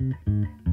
Mm-hmm.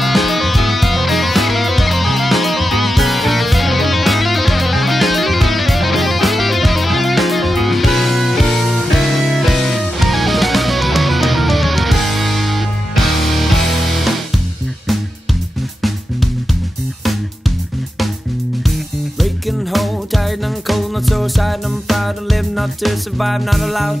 Breaking hold, tired and cold, not so. I'm proud to live, not to survive, not allowed.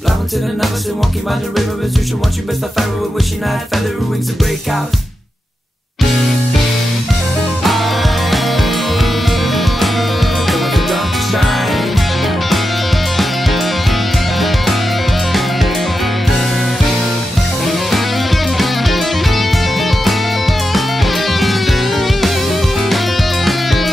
Flying to the novice and walking by the river as usual. Watching best I fire, with wishing I had feather wings to break out.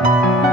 Música